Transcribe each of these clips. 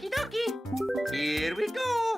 Okie dokie. Here we go.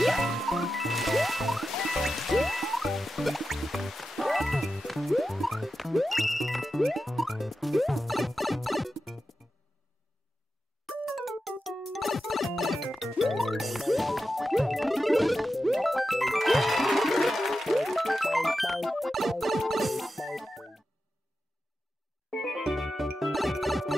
Yeah! Oh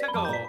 let's go.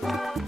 Bye.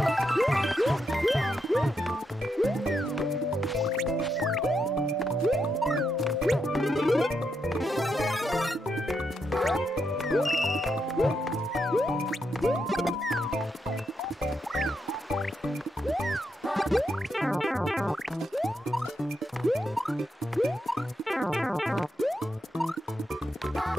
Woo!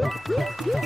Woo!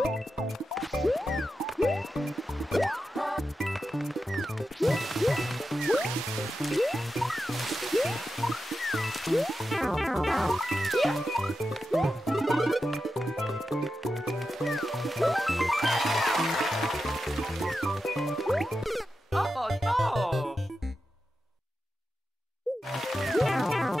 Wow.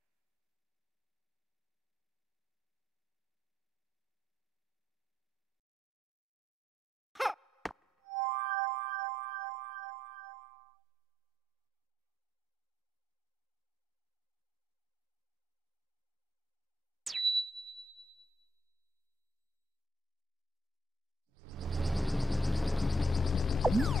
Thank.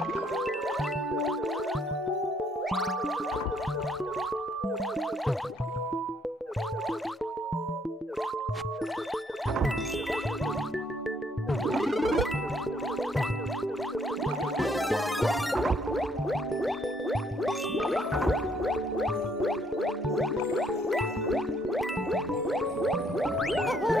Oh,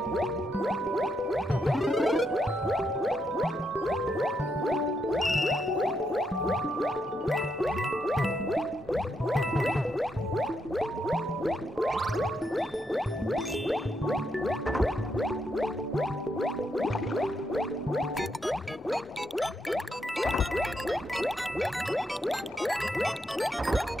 Whip, whip, whip, whip, whip, whip.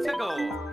tickle.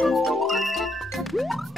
Woo!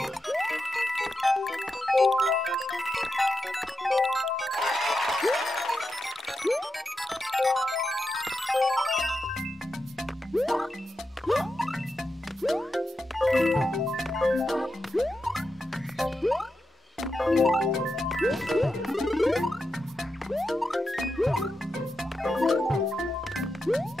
Woo!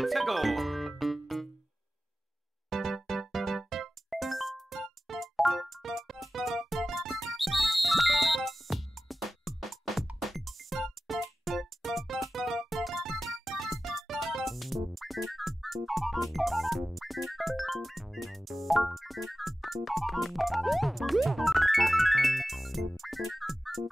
Let's go!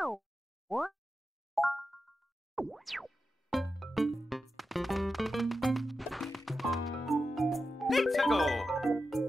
Oh, what? Let's go!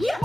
Yeah.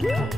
Woo!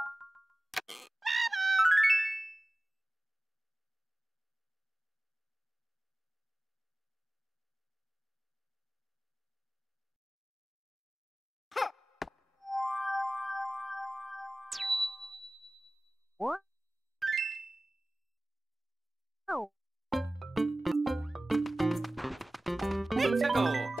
Let's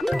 go.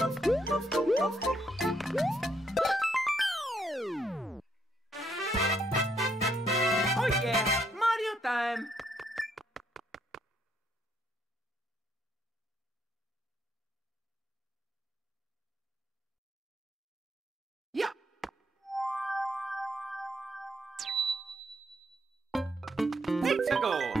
Let's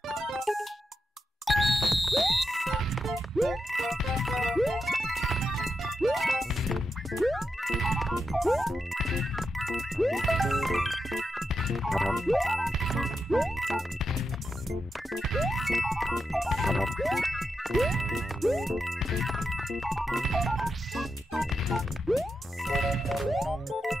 you